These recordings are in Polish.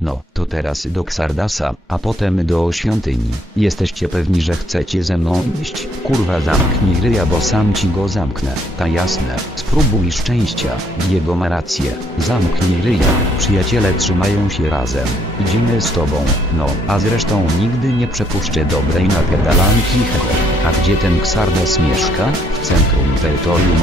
No, to teraz do Xardasa, a potem do świątyni. Jesteście pewni, że chcecie ze mną iść? Kurwa zamknij ryja, bo sam ci go zamknę. Ta jasne. Spróbuj szczęścia. Diego ma rację. Zamknij ryja. Przyjaciele trzymają się razem. Idziemy z tobą. No, a zresztą nigdy nie przepuszczę dobrej napierdalanki hehe. A gdzie ten Xardas mieszka? W centrum terytorium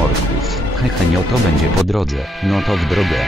orków. Hehe, no to będzie po drodze. No to w drogę.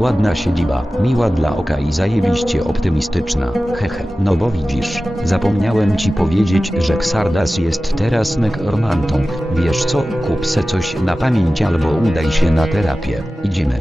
Ładna siedziba, miła dla oka i zajebiście optymistyczna. Hehe. No bo widzisz, zapomniałem ci powiedzieć, że Xardas jest teraz nekromantą. Wiesz co, kup se coś na pamięć albo udaj się na terapię. Idziemy.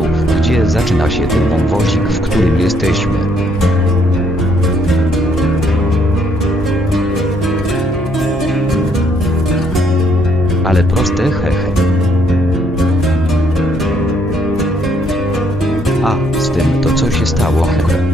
Miejscu, gdzie zaczyna się ten wąwozik, w którym jesteśmy. Ale proste hehe. A, z tym to co się stało hehe.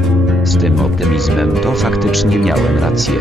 Z tym optymizmem to faktycznie miałem rację.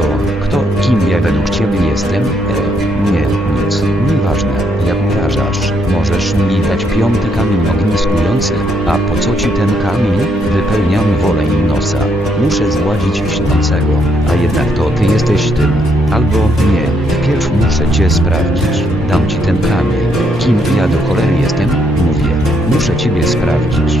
Kto, kim ja według ciebie jestem? E, nie, nic, nieważne, jak uważasz, możesz mi dać piąty kamień ogniskujący, a po co ci ten kamień? Wypełniam wolę nosa, muszę zgładzić śniącego, a jednak to ty jesteś tym, albo nie, wpierw muszę cię sprawdzić, dam ci ten kamień, kim ja do cholery jestem? Mówię, muszę ciebie sprawdzić,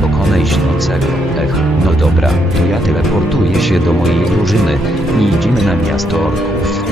pokonaj śniącego, ech, no dobra, to ja teleportuję się do mojej drużyny i idziemy na miasto orków.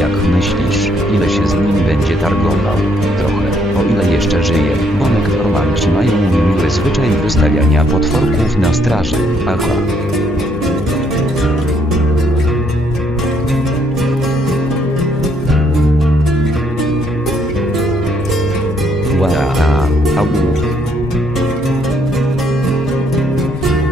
Jak myślisz, ile się z nim będzie targował? Trochę, o ile jeszcze żyje, bo nekromanci mają niemiły zwyczaj wystawiania potworków na straży. Aha.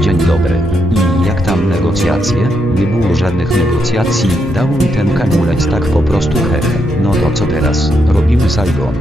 Dzień dobry. I jak tam negocjacje? Nie było żadnych negocjacji, dał mi ten kamulec tak po prostu hehe. No to co teraz? Robimy Saigon.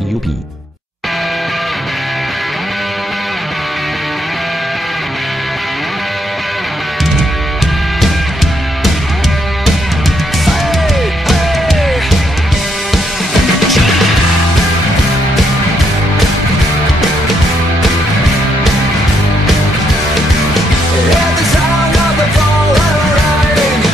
Jupi.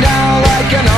now like an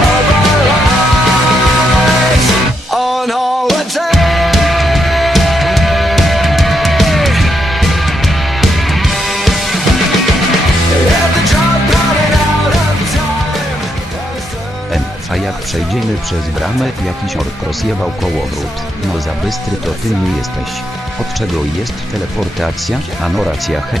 przejdziemy przez bramę, jakiś ork rozjebał kołowrót. No za bystry to ty nie jesteś. Od czego jest teleportacja? A no racja hehe.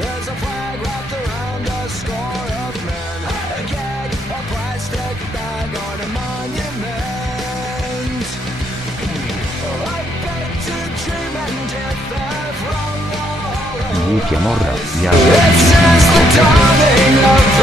There's a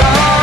flag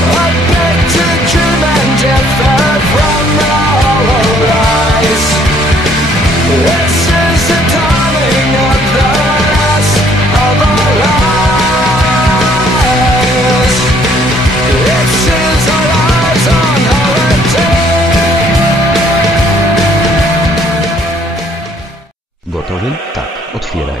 Gotowy? Tak, otwieraj.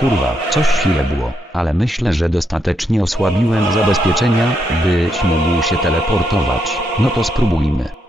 Kurwa, coś chwilę było, ale myślę, że dostatecznie osłabiłem zabezpieczenia, byś mógł się teleportować. No to spróbujmy.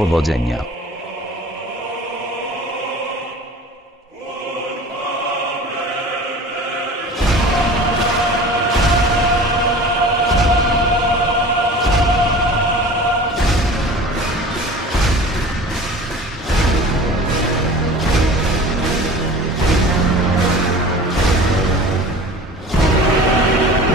Powodzenia.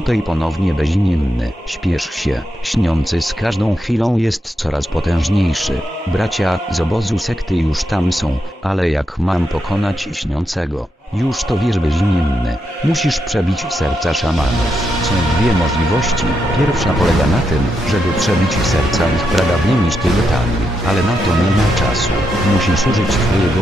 Witaj ponownie bezimienny, śpiesz się, śniący z każdą chwilą jest coraz potężniejszy. Bracia z obozu sekty już tam są, ale jak mam pokonać śniącego? Już to wiesz bezimienny, musisz przebić serca szamanów. Są dwie możliwości. Pierwsza polega na tym, żeby przebić serca ich pradawnymi sztyletami, ale na to nie ma czasu. Musisz użyć twojego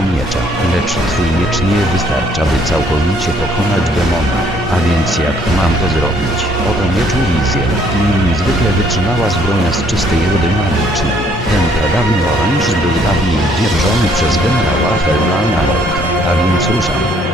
miecza, lecz twój miecz nie wystarcza, by całkowicie pokonać demona. A więc jak mam to zrobić? Oto miecz Ulizjer, nim zwykle wytrzymała zbroja z czystej rody magicznej. Ten pradawny oręż był dawniej dzierżony przez generała Fernana Rock. A więc ruszam.